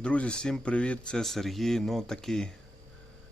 Друзі, всім привіт! Це Сергій. Ну такий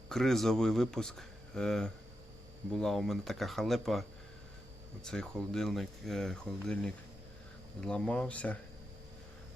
кризовий випуск. Е, була у мене така халепа. Цей холодильник, е, холодильник зламався,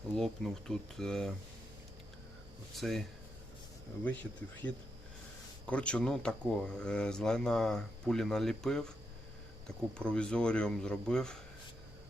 лопнув тут е, цей вихід і вхід. Коротше, ну тако, з лайна пулі наліпив, таку провізоріум зробив.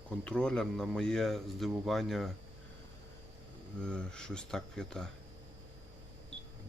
Контролер на моє здивування щось так это,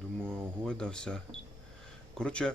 думаю, огойдався. Коротше,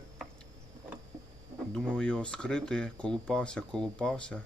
думав його скрити, колупався, колупався,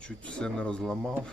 чуть все не розламав.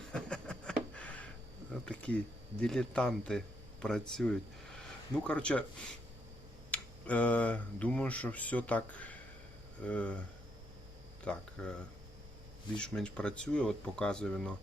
Такі дилетанти працюють. Ну, коротше, е, думаю, що все так, е, так, е, більш-менш працює, от показує воно.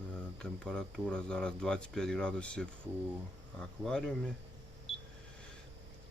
Е, Температура зараз 25 градусів у акваріумі.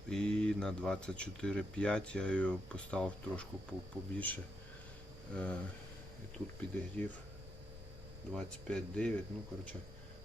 І на 24,5 я її поставив трошки побільше. Е, І тут підігрів 25,9. Ну, коротше,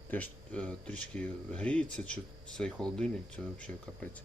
теж е, трішки гріється чи цей холодильник, це взагалі капець.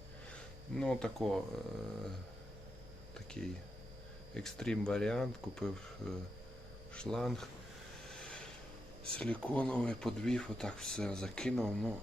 Ну, тако, такий екстрім варіант. Купив шланг силиконовий, подвів, отак все закинув. Ну,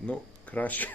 ну краще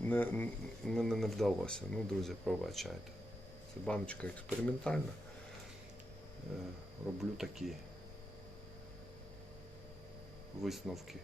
не, не, мене не вдалося. Ну, друзі, пробачайте. Це баночка експериментальна. Е, Роблю такі висновки.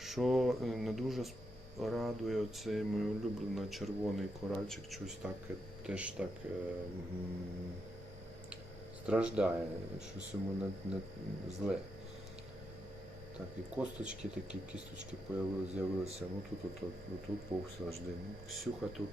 Що е, не дуже радує, оцей мій улюблений червоний коральчик, щось так е, теж так страждає, щось йому не, не зле. Так, і косточки такі, кісточки з'явилися. Ну тут, тут, тут, ну, тут Бог завжди. Ну, Ксюха тут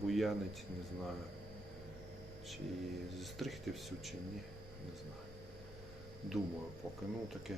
буянить, не знаю. Чи зістригти всю, чи ні, не знаю. Думаю поки. Ну таке.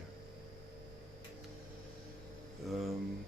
Ем,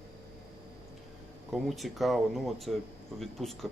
кому цікаво, ну оце відпустка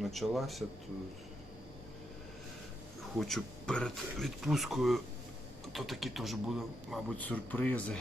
почалася. То хочу перед відпусткою, то такі теж будуть, мабуть, сюрпризи.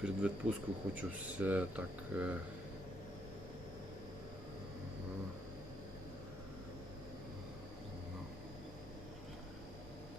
Перед відпусткою хочу все так. е,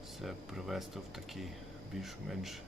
все привести в такий більш-менш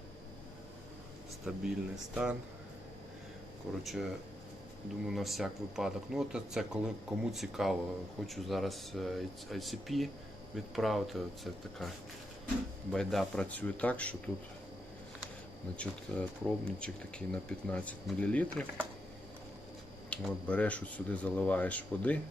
стабільний стан. Коротше, думаю, на всяк випадок. Ну, от це коли кому цікаво. Хочу зараз е, ICP відправити. Це така байда працює так, що тут значить, е, пробничок такий на 15 мл. От береш от сюди, заливаєш води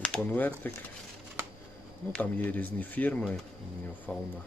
у конвертик. Ну там є різні фірми, у нього фауна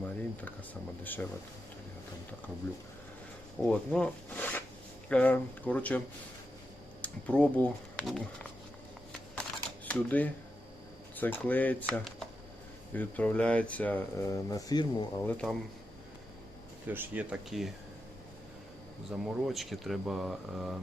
Марін така сама дешева, то я там так роблю. От, ну, е, коротше, пробу сюди, це клеїться і відправляється е, на фірму, але там теж є такі заморочки, треба е,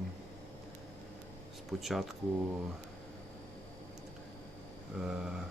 спочатку е,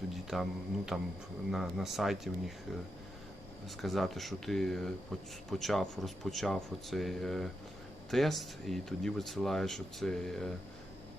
тоді там, ну там на, на сайті в них сказати, що ти почав, розпочав оцей тест, і тоді висилаєш оцей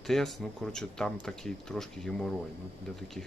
тест. Ну, коротше, там такий трошки геморой. Ну, для таких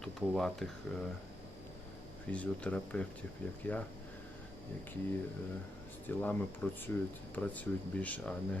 туповатих е, фізіотерапевтів, як я, які е, з тілами працюють, працюють більше, а не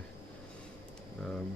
ем,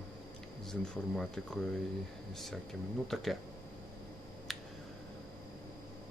з інформатикою і, і всякими. Ну таке.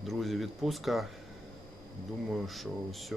Друзі, відпустка. Думаю, що все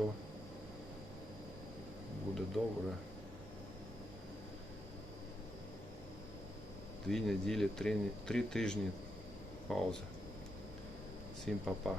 буде добре. Дві неділі, три, три тижні пауза. Всім па-па.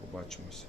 Побачимося.